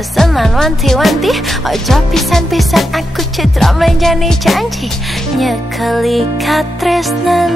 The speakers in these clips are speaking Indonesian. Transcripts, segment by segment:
pesenan wanti-wanti Ojo pisan-pisan aku citra menjani janji Nyekeli katresnan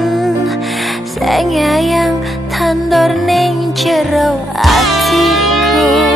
Seng yang tandor ning jero atiku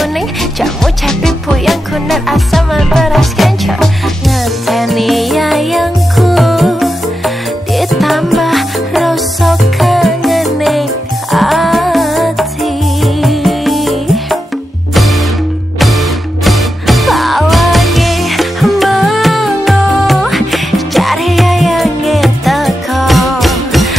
kuning. Jamu cabai puyang kuning asam berberas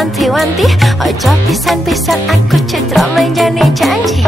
wanti-wanti Ojo pisan-pisan aku cedera menjadi janji.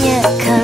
Nyekal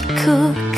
hatiku